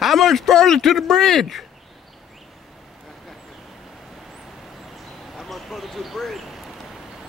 much further to the bridge? How much further to the bridge?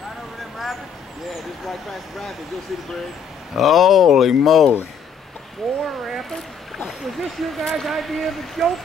Right over them rapids. Yeah, just right past the rapids, you'll see the bridge. Holy moly. Four rapids. Was this your guys' idea of a joke?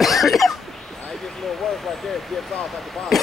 I it gets a little worse right there. It dips off at the bottom.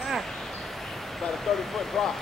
Ah, About a 30 foot drop.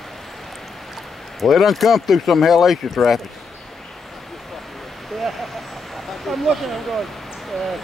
Well, it done come through some hellacious rapids. I'm looking, I'm going, uh,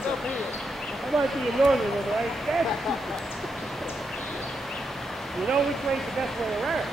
I might be annoying with it. That's, you know which way's the best way around.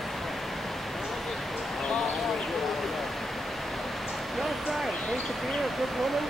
No, try it. Taste a beer, a good woman.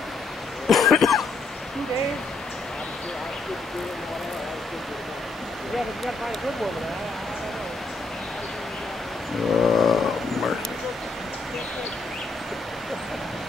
Two days. Yeah, but you gotta find a good woman. I, I don't know. Oh, mercy.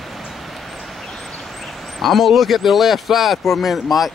I'm gonna look at the left side for a minute, Mike.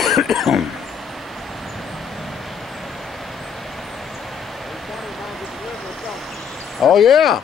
oh yeah.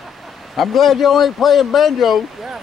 I'm glad y'all ain't playing banjos. Yeah.